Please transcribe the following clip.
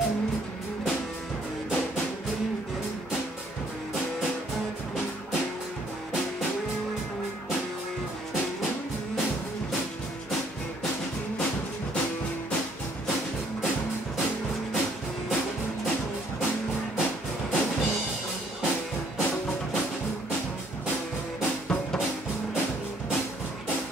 Mm-hmm.